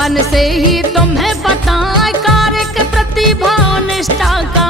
बचपन से ही तुम्हें पता कार्य के प्रतिभा निष्ठा का।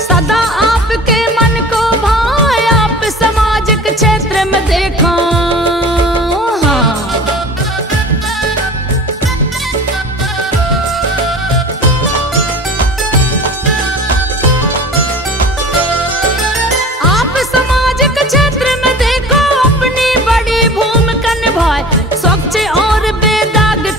सदा आपके मन को भाई आप सामाजिक क्षेत्र में देखो।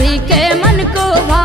सभी के मन को भा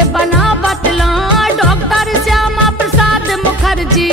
के बना बतला डॉक्टर श्यामा प्रसाद मुखर्जी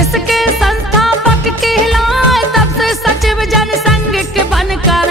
इसके संस्थापक कहलाए तब से सचिव जनसंघ के बनकर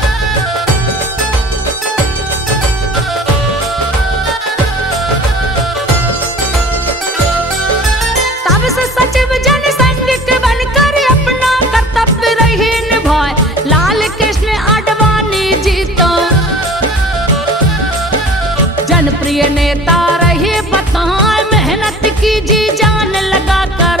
लिए नेता रहे, बताए मेहनत की जी, जान लगा कर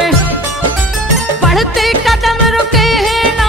पढ़ते कदम रुके हैं ना,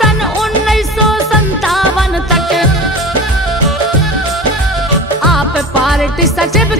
सन उन्नीस सौ संतावन तक। आप पार्टी सचिव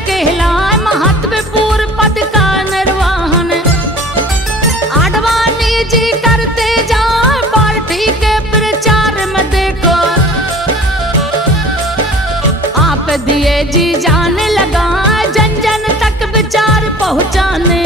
पहुँचाने।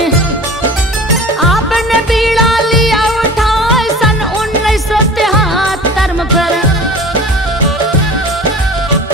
आपने पीड़ा लिया उठाए सन उन्नीस सौ तिहत्तर पर।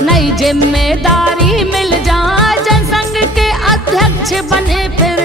नई ज़िम्मेदारी मिल जाए जनसंघ के अध्यक्ष बने फिर।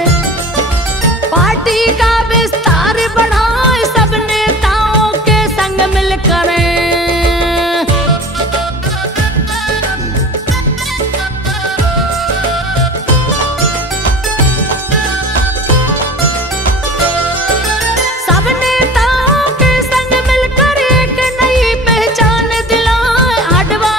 पार्टी का विस्तार बढ़ा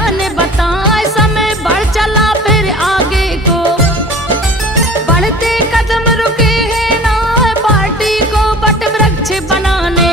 जाने बताए, समय बढ़ चला फिर आगे को। बढ़ते कदम रुके हैं ना, पार्टी को बट वृक्ष बनाने।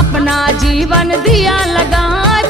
अपना जीवन दिया लगा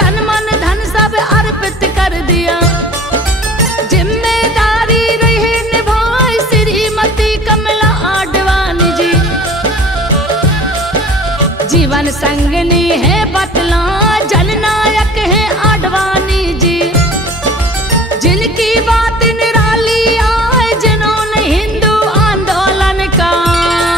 तन मन धन सब अर्पित कर दिया। ज़िम्मेदारी रहे निभाए, श्रीमती कमला आडवाणी जी। जीवन संगनी है बतला Viva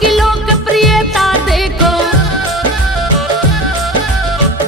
की लोकप्रियता देखो।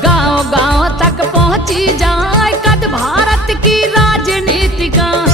गाँव गाँव तक पहुँची जाए कद भारत की राजनीति का।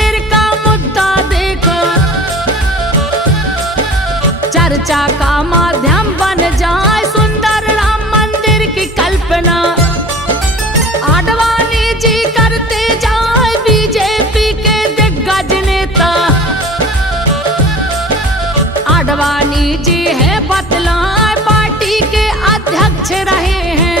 पूछ रहे हैं।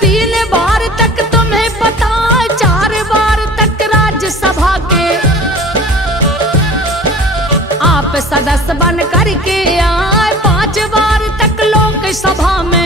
तीन बार तक तुम्हें पता, चार बार तक राज्यसभा के। आप सदस्य बन करके आए, पाँच बार तक लोकसभा में।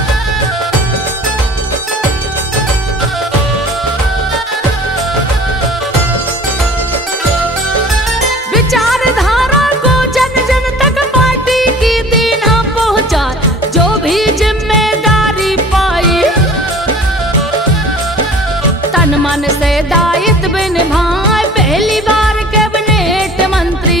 मन मन से दायित बिन भाई पहली बार कैबिनेट मंत्री।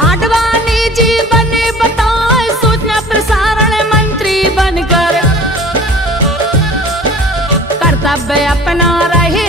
आडवाणी जी बने बताए, सूचना प्रसारण मंत्री बनकर। कर्तव्य अपना रहे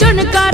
चुनकर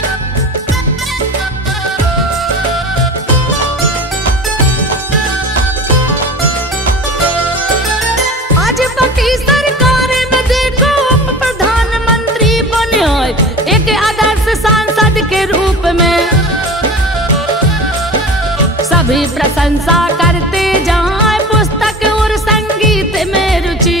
प्रशंसा करते जाए पुस्तक और संगीत में रुचि।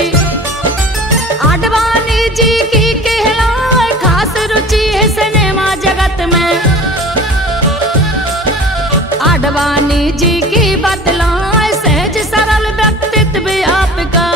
आडवाणी जी की कहलाए खास रुचि है सिनेमा जगत में। आडवाणी जी की बतलाए सहज सरल व्यक्तित्व आपका।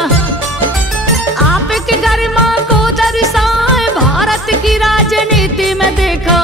आपके गरिमा को दर्शाए भारत की राजनीति में देखो।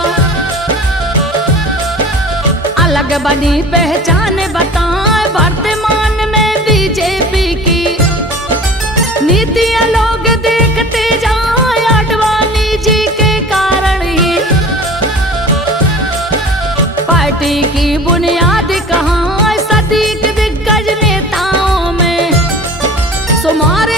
अलग बनी पहचान बताए वर्तमान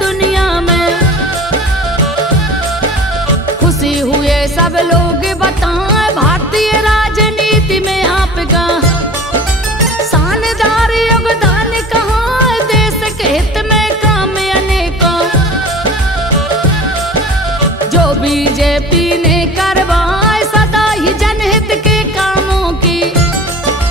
दुनिया में। खुशी हुए सब लोग बता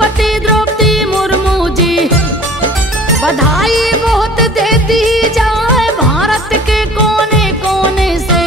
पति द्रौपदी मुर्मू जी। बधाई बहुत देती जाए भारत के कोने कोने से।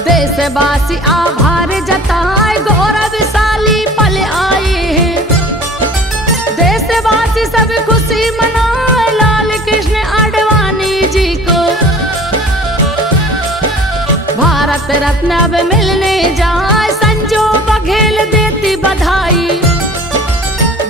देशवासी आभार जताए, गौरवशाली पल आए हैं। देशवासी सब खुशी मनाए, लाल कृष्ण आडवाणी जी को। भारत रत्न अब मिलने जाए घेल देती बधाई।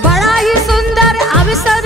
बड़ा ही सुंदर अवसर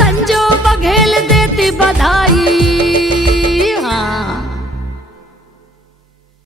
संजो बघेल देती बधाई।